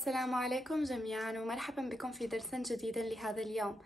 السلام عليكم جميعا ومرحبا بكم في درس جديد لهذا اليوم.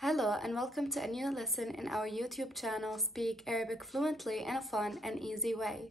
Hello and welcome to a new lesson in our YouTube channel Speak Arabic Fluently in a fun and easy way.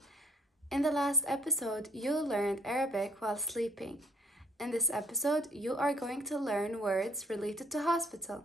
In the last episode, you learned Arabic while sleeping. In this episode, you are going to learn words related to hospital.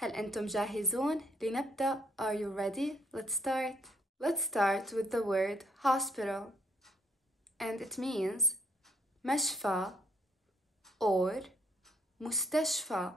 هل أنتم جاهزون؟ لنبدأ. Are you ready? Let's start. Let's start with the word hospital. And it means مشفى or مستشفى.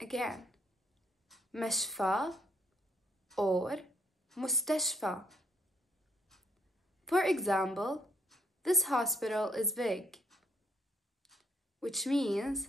Again, مشفى or مستشفى. For example, this hospital is big, which means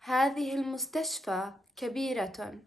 هذه المستشفى كبيرة.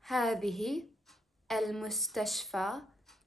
هذه المستشفى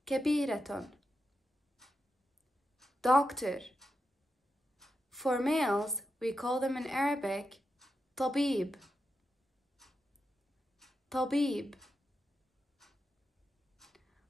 كبيرة. Doctor. For males, we call them in Arabic طبيب. طبيب.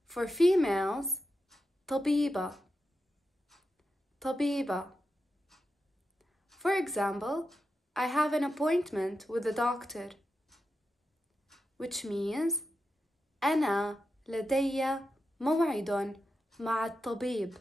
For females, طبيبة. طبيبة. For example, I have an appointment with the doctor, which means أنا لدي موعد مع الطبيب.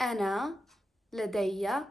أنا لدي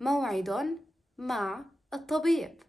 موعد مع الطبيب.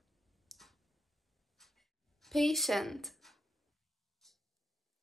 Patient,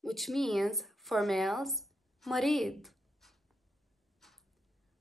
which means for males مريض.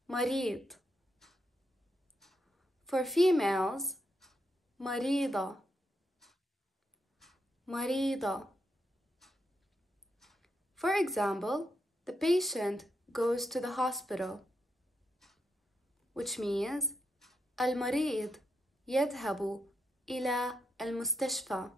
مريض. For females مريضة. مريضة. For example, the patient goes to the hospital, which means المريض يذهب إلى المستشفى.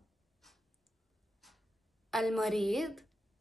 المريض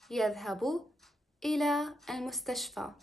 يذهب إلى المستشفى.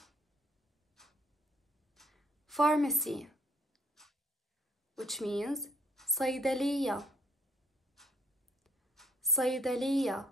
Pharmacy, which means صيدلية. صيدلية.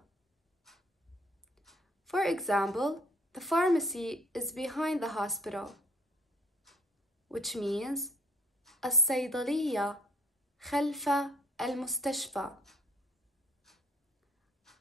For example, the pharmacy is behind the hospital, which means الصيدلية خلف المستشفى.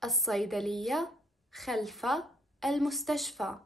الصيدلية خلف المستشفى.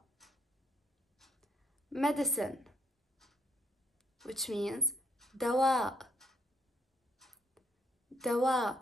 Medicine, which means دواء. دواء.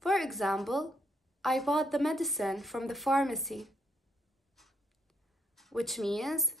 For example, I bought the medicine from the pharmacy, which means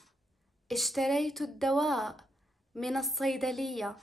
اشتريت الدواء من الصيدلية.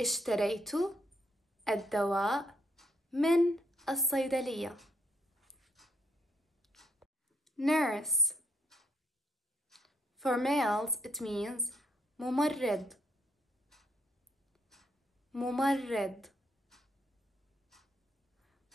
اشتريت الدواء من الصيدلية. Nurse. For males, it means ممرض. ممرض.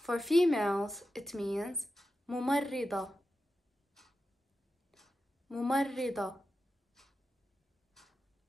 For females, it means ممرضة. ممرضة.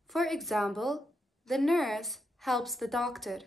For example, the nurse helps the doctor,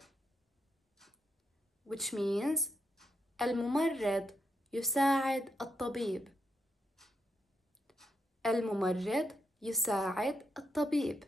which means الممرض يساعد الطبيب. الممرض يساعد الطبيب.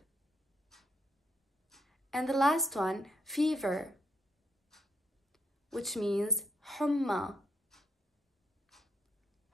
And the last one, fever, which means حمى.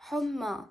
حمى.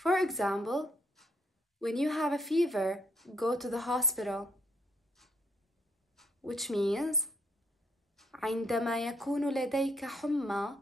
For example, when you have a fever, go to the hospital, which means عندما يكون لديك حمى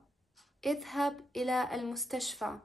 اذهب إلى المستشفى.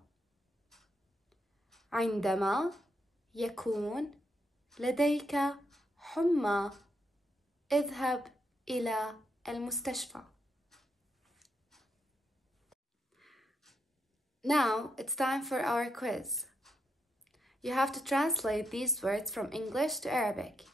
عندما يكون لديك حمى اذهب إلى المستشفى. Now it's time for our quiz. You have to translate these words from English to Arabic.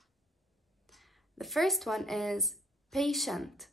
The first one is patient.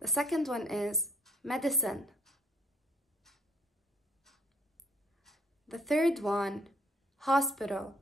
The second one is medicine. The third one, hospital.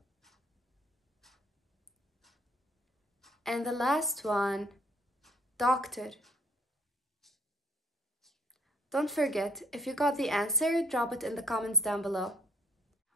And the last one, doctor. Don't forget, if you got the answer, drop it in the comments down below.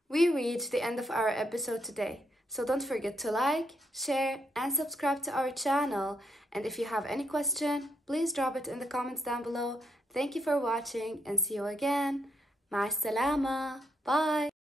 We reached the end of our episode today, so don't forget to like, share, and subscribe to our channel. And if you have any question, please drop it in the comments down below. Thank you for watching and see you again. Ma salama. Bye.